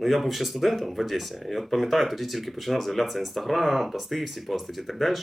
Ну, я був ще студентом в Одесі, і от пам'ятаю, тоді тільки починав з'являтися інстаграм, пости, всі постить і так далі.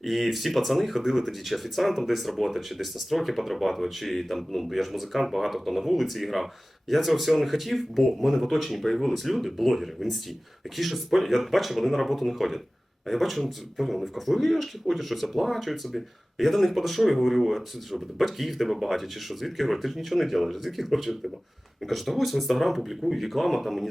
І всі пацани ходили тоді чи офіціантом десь роботи, чи десь на строки подрабатувати, чи там, ну я ж музикант, багато хто на вулиці грав. Я цього всього не хотів, бо в мене в оточенні появились люди, блогери в інсті, які щось Я бачив, вони на роботу не ходять. А я бачу, понял, вони в кафешки ходять, щось оплачують собі. І я до них підійшов і говорю, а це що, батьки в тебе багаті, чи що, звідки гроші? Ти ж нічого не робиш, звідки гроші в тебе? Він каже, та ось в інстаграм публікую, реклама, там мені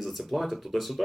за це платять, туди-сюди.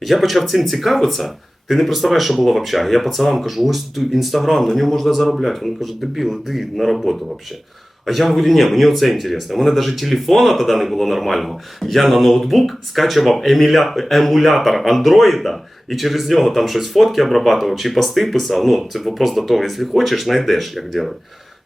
Я почав цим цікавитися. Ти не представляєш, що було в общагі. Я пацанам кажу, ось інстаграм, на ньому можна заробляти. Вони кажуть, дебіл, іди на роботу взагалі. А я говорю, ні, мені оце інтересно. У мене навіть телефона тоді не було нормального. Я на ноутбук скачував еміля... емулятор андроїда і через нього там щось фотки обрабатував чи пости писав. Ну, це вопрос до того, якщо хочеш, знайдеш, як робити.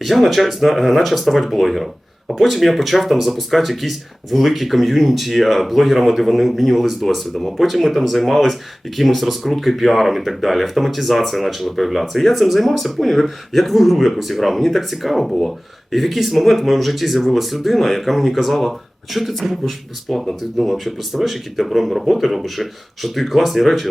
Я почав, почав ставати блогером. А потім я почав там запускати якісь великі ком'юніті е, блогерами, де вони обмінювалися досвідом. А потім ми там займалися якимось розкруткою, піаром і так далі. Автоматизація почала появлятися. І я цим займався, поняв, як в ігру якусь грав. Мені так цікаво було. І в якийсь момент в моєму житті з'явилась людина, яка мені казала: а що ти це робиш безплатно? Ти ну, взагалі представляєш, які ти роботи робиш, і що ти класні речі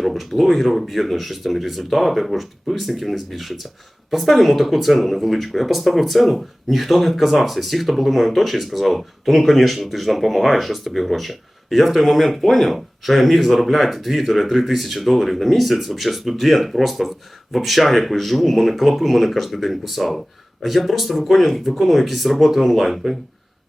робиш, блогерів об'єднуєш, щось там результати, робиш, підписників не збільшується. Поставимо таку ціну невеличку. Я поставив ціну, ніхто не відказався. Всі, хто були в моєму оточенні, сказали, то ну, звісно, ти ж нам допомагаєш, що з тобі гроші. І я в той момент зрозумів, що я міг заробляти 2-3 тисячі доларів на місяць, взагалі студент, просто в общагі якось живу, мене клопи мене кожен день кусали. А я просто виконував, виконував якісь роботи онлайн.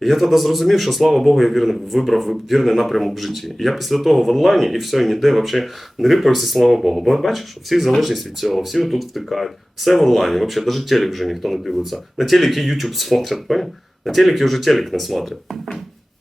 І я тоді зрозумів, що слава Богу, я вірний, вибрав вірний напрямок в житті. І я після того в онлайні і все, ніде взагалі не рипався, слава Богу. Бо бачиш, всі залежність від цього, всі тут втикають. Все в онлайні, взагалі, навіть телек вже ніхто не дивиться. На телекі YouTube смотрять, поняв? На телекі вже телек не смотрять.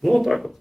Ну, отак от.